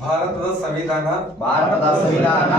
ಭಾರತದ ಸಂವಿಧಾನ. ಭಾರತದ ಸಂವಿಧಾನ.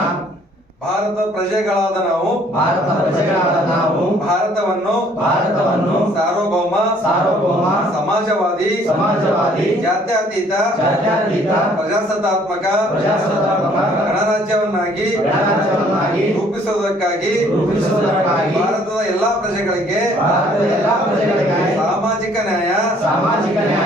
ಭಾರತ ಪ್ರಜೆಗಳಾದ ನಾವು. ಭಾರತ ಪ್ರಜೆಗಳಾದ ನಾವು. ಭಾರತವನ್ನು. ಭಾರತವನ್ನು ಸಾರ್ವಭೌಮ. ಸಾರ್ವಭೌಮ. ಸಮಾಜವಾದಿ. ಸಮಾಜವಾದಿ. ಜಾತ್ಯತೀತ. ಜಾತ್ಯತೀತ. ಪ್ರಜಾಸತ್ತಾತ್ಮಕ. ಪ್ರಜಾಸತ್ತಾತ್ಮಕ. ಗಣರಾಜ್ಯವನ್ನಾಗಿ. ಗಣರಾಜ್ಯವನ್ನಾಗಿ. ರೂಪಿಸುವುದಕ್ಕಾಗಿ. ರೂಪಿಸುವುದಕ್ಕಾಗಿ. ಭಾರತದ ಎಲ್ಲಾ ಪ್ರಜೆಗಳಿಗೆ. ಭಾರತದ ಎಲ್ಲಾ ಪ್ರಜೆಗಳಿಗೆ ಸಾಮಾಜಿಕ ನ್ಯಾಯ. ಸಾಮಾಜಿಕ ನ್ಯಾಯ.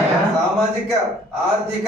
ಸಾಮಾಜಿಕ ಆರ್ಥಿಕ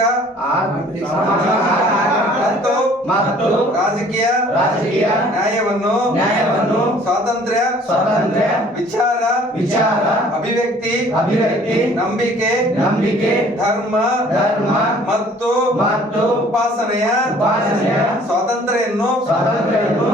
ಮತ್ತು ಮತ್ತು ರಾಜಕೀಯ ರಾಜಕೀಯ ನ್ಯಾಯವನ್ನು ನ್ಯಾಯವನ್ನು ಸ್ವಾತಂತ್ರ್ಯ ಸ್ವಾತಂತ್ರ್ಯ ವಿಚಾರ ವಿಚಾರ ಅಭಿವ್ಯಕ್ತಿ ಅಭಿವ್ಯಕ್ತಿ ನಂಬಿಕೆ ನಂಬಿಕೆ ಧರ್ಮ ಧರ್ಮ ಮತ್ತು ಮತ್ತು ಉಪಾಸನೆಯ ಉಪಾಸನೆಯ ಸ್ವಾತಂತ್ರ್ಯವನ್ನು ಸ್ವಾತಂತ್ರ್ಯವನ್ನು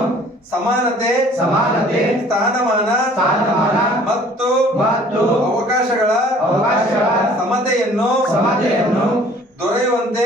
ಸಮಾನತೆ ಸಮಾನತೆ ಸ್ಥಾನಮಾನ ಸ್ಥಾನಮಾನ ಮತ್ತು ಮತ್ತು ಅವಕಾಶಗಳ ಅವಕಾಶಗಳ ಸಮತೆಯನ್ನು ಸಮತೆಯನ್ನು ದೊರೆಯುವಂತೆ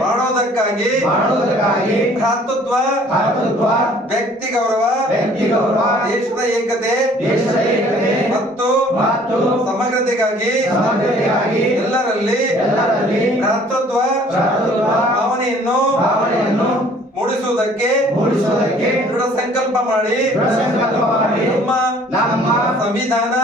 ಮಾಡೋದಕ್ಕಾಗಿ ಮಾಡುವುದಕ್ಕಾಗಿ ಭ್ರಾತೃತ್ವ ಭಾರತತ್ವ ವ್ಯಕ್ತಿ ಗೌರವ ವ್ಯಕ್ತಿ ಗೌರವ ದೇಶದ ಏಕತೆ ದೇಶದ ಏಕತೆ ಮತ್ತು ಮತ್ತು ಸಮಗ್ರತೆಗಾಗಿ ಸಮಗ್ರತೆಗಾಗಿ ಎಲ್ಲರಲ್ಲಿ ಎಲ್ಲರಲ್ಲಿ ಭ್ರಾತೃತ್ವ ಭ್ರಾತೃತ್ವ ಭಾವನೆಯನ್ನು ಭಾವನೆಯನ್ನು ಮೂಡಿಸುವುದಕ್ಕೆ ಮೂಡಿಸುವುದಕ್ಕೆ ದೃಢ ಸಂಕಲ್ಪ ಮಾಡಿ ದೃಢ ಸಂಕಲ್ಪ ಮಾಡಿ ನಮ್ಮ ನಮ್ಮ ಸಂವಿಧಾನ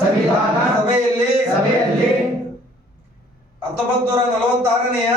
ಸಂವಿಧಾನ ಸಭೆಯಲ್ಲಿ ಸಭೆಯಲ್ಲಿ ಹತ್ತೊಂಬತ್ತು ನೂರ ನಲವತ್ತಾರನೆಯ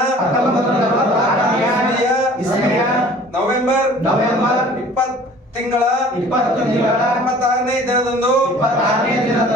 ನವೆಂಬರ್ ನವೆಂಬರ್ ಇಪ್ಪತ್ ತಿಂಗಳ ಇಪ್ಪತ್ತು ಇಪ್ಪತ್ತಾರನೇ ದಿನದಂದು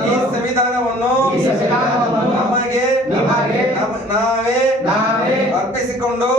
ಈ ಸಂವಿಧಾನವನ್ನು ನಮಗೆ ನಾವೇ ನಾವೇ ಅರ್ಪಿಸಿಕೊಂಡು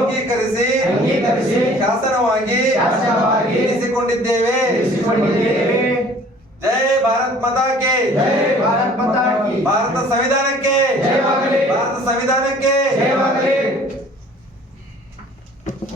ಅಂಗೀಕರಿಸಿ ಶಾಸನವಾಗಿ ಇರಿಸಿಕೊಂಡಿದ್ದೇವೆ. ಜೈ ಭಾರತ್ ಮಾತಾ ಕೆ. ಜೈ ಭಾರತ್ ಮತಾಕಿ ಭಾರತ ಸಂವಿಧಾನಕ್ಕೆ. ಭಾರತ ಸಂವಿಧಾನಕ್ಕೆ